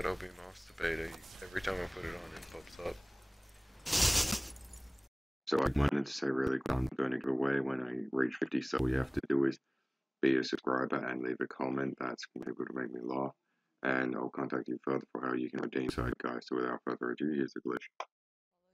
That'll be master beta. Every time I put it on, it pops up. So I wanted to say really quick, I'm going to give away when I reach 50. So all you have to do is be a subscriber and leave a comment. That's able to make me laugh. And I'll contact you further for how you can redeem side, guys. So without further ado, here's the glitch.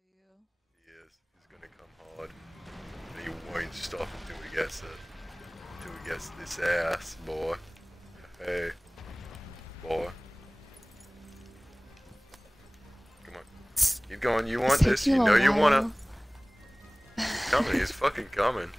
He is. He's gonna come hard. He won't stop until he gets it. Until he gets this ass, boy. Going. You want this. You know you want it. Coming. He's fucking coming.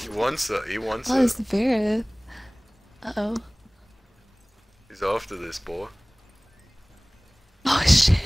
He wants it. He wants Oh, it. it's the bear. Uh oh. He's after this, boy. Oh shit.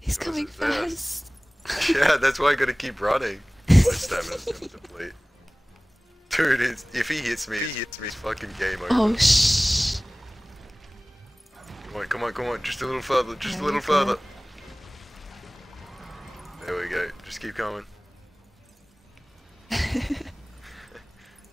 He's was coming fast. Yeah, that's why I gotta keep running. My stamina's gonna deplete. Dude, it's, if he hits me, he hits me, fucking game over. Oh shh. Come on, come on, come on, just a little further, just a little further. Go, just keep going.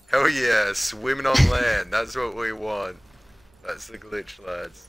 Hell yeah, swimming on land, that's what we want. That's the glitch, lads.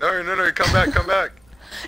No, no, no, come back, come back.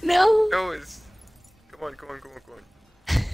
No. No, it's. Come on, come on, come on, come on.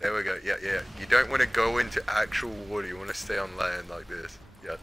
There we go. Yeah, yeah. You don't want to go into actual water. You want to stay on land like this. Yeah.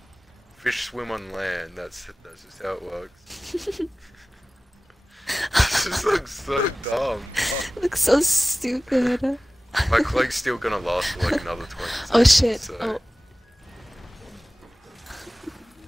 Fish swim on land. That's that's just how it works. this just looks so dumb. Looks so stupid. My cloak's still gonna last for like another 20 seconds. Oh shit. So. Oh.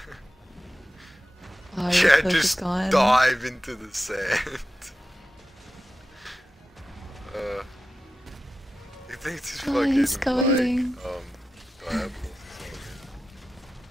Oh, yeah, just gone. dive into the sand. uh, think it's Oh, fucking he's going. like um, Diablos or something.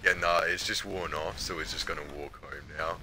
Yeah, nah, it's just worn off, so it's just gonna walk home now.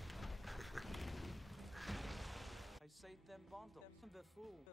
He's a buffoon.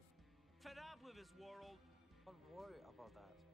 Fed up with his world. Don't worry about that.